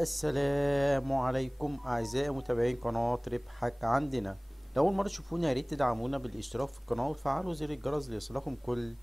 السلام عليكم أعزائي متابعين قناة ربحك عندنا. لو أول مرة تشوفونا يا ريت تدعمونا بالاشتراك في القناة وتفعلوا زر الجرس ليصلكم كل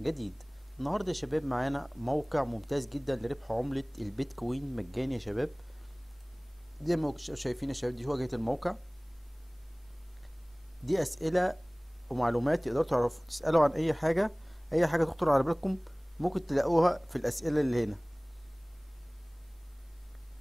جديد. النهاردة يا شباب معانا موقع ممتاز جدا لربح عملة البيتكوين. مجاني يا شباب. زي ما شايفين يا شباب دي واجهة الموقع. دي أسئلة ومعلومات تقدروا تعرفوا تسألوا عن أي حاجة. أي حاجة تخطر على بالكم ممكن تلاقوها في الأسئلة اللي هنا.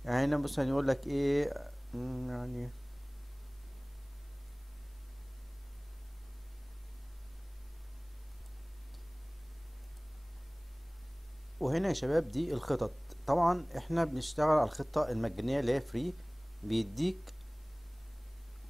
يعني هنا مثلا يقول لك إيه يعني وهنا يا شباب دي الخطط. طبعا إحنا بنشتغل على الخطة المجانية اللي هي فري بيديك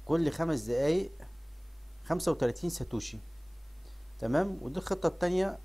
كل خمس دقايق خمسة وتلاتين ساتوشي. تمام؟ ودي الخطة التانية.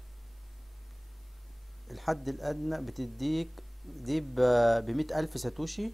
الحد الأدنى بتديك دي بمية ألف ساتوشي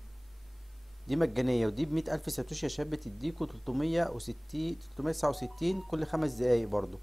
دي مجانية ودي بمية ألف ساتوشي يا شباب بتديكوا تلتمية وستين تلتمية تسعة وستين كل خمس دقايق برضو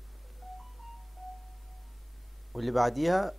واللي بعديها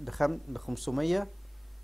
بخم بخمسمية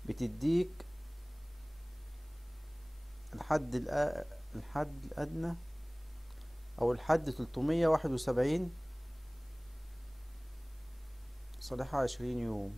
بتديك الحد. الحد الأدنى أو الحد تلتمية واحد وسبعين صالحها عشرين يوم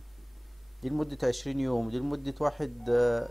دي لمدة عشرين يوم ودي لمدة واحد آه،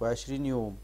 وعشرين يوم.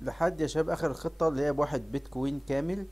لحد يا شباب آخر الخطة اللي هي بواحد بيتكوين كامل.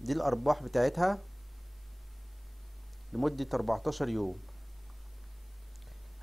دي الأرباح بتاعتها لمدة أربعتاشر يوم.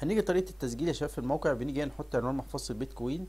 هنيجي طريقة التسجيل يا شباب في الموقع. بنيجي نحط عنوان محفظة البيتكوين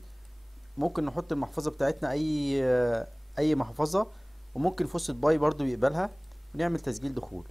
ممكن نحط المحفظة بتاعتنا أي آه، أي محفظة وممكن FaucetPay برضو يقبلها ونعمل تسجيل دخول.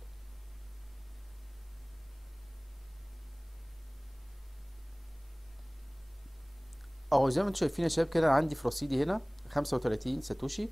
اهو زي ما أنتم شايفين يا شباب كده عندي في رصيدي هنا خمسة وتلاتين ساتوشي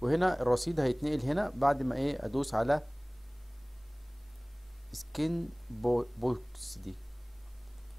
وهنا الرصيد هيتنقل هنا بعد ما إيه أدوس على سكين بو بوكس دي.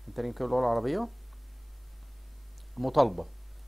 انت كده باللغة العربية؟ مطالبة.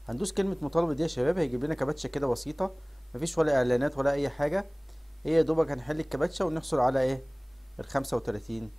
هندوس كلمة مطالبة دي يا شباب هيجيب لنا كباتشة كده بسيطة مفيش ولا إعلانات ولا أي حاجة. هي يا دوبك هنحل الكباتشة ونحصل على إيه؟ الخمسة وتلاتين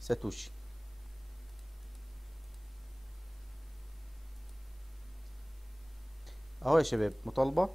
ساتوشي. أهو يا شباب مطالبة؟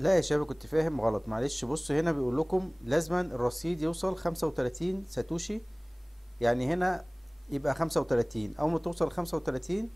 لا يا شباب كنت فاهم غلط. معلش بصوا هنا بيقول لكم لازما الرصيد يوصل خمسة وتلاتين ساتوشي. يعني هنا يبقى خمسة وتلاتين. أول ما توصل خمسة وتلاتين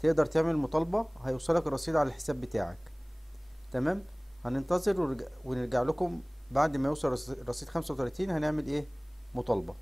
تقدر تعمل مطالبة هيوصلك الرصيد على الحساب بتاعك. تمام؟ هننتظر ونرجع, ونرجع لكم بعد ما يوصل رص- رصيد خمسة وتلاتين هنعمل إيه؟ مطالبة.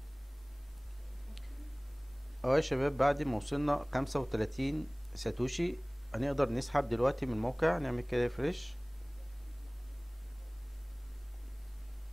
أه يا شباب بعد ما وصلنا خمسة وتلاتين ساتوشي هنقدر نسحب دلوقتي من الموقع نعمل كده فريش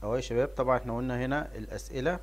أهو يا شباب طبعا إحنا قلنا هنا الأسئلة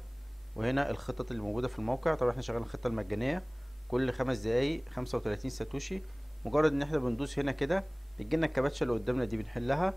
وهنا الخطط اللي موجودة في الموقع. طبعا إحنا شغالين الخطة المجانية. كل خمس دقايق خمسة وتلاتين ساتوشي. مجرد إن إحنا بندوس هنا كده بتجيلنا الكباتشة اللي قدامنا دي بنحلها.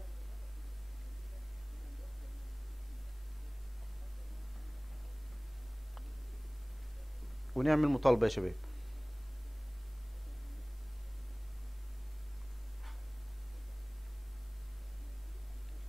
ونعمل مطالبة يا شباب.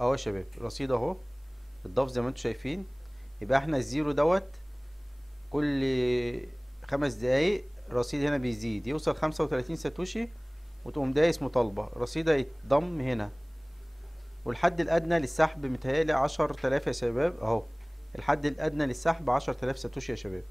أهو يا شباب رصيد أهو. اتضاف زي ما أنتم شايفين. يبقى إحنا الزرار دوت كل خمس دقايق الرصيد هنا بيزيد. يوصل خمسة وتلاتين ساتوشي وتقوم دايس مطالبة. رصيد هيتضم هنا. والحد الأدنى للسحب متهيألي عشر تلاف يا شباب. أهو. الحد الأدنى للسحب عشر تلاف ساتوشي يا شباب.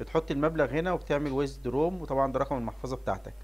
بتحط المبلغ هنا وبتعمل withdraw وطبعا ده رقم المحفظة بتاعتك.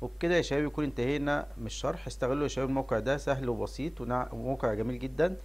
وبكده يا شباب يكون انتهينا من الشرح. استغلوا يا شباب الموقع ده. سهل وبسيط وموقع جميل جدا.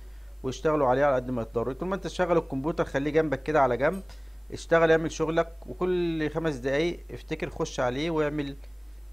واشتغلوا عليه على قد ما تقدروا. طول ما انت تشغل الكمبيوتر خليه جنبك كده على جنب اشتغل اعمل شغلك وكل خمس دقايق افتكر خش عليه واعمل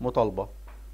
مطالبة.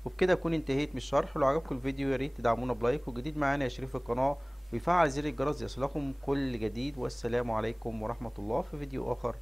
وبكده اكون انتهيت من الشرح. ولو عجبكم الفيديو يا ريت تدعمونا ب like. وجديد معانا يا شريف القناة ويفعل زر الجرس ليصلكم كل جديد. والسلام عليكم ورحمة الله في فيديو آخر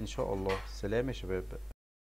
إن شاء الله. سلام يا شباب.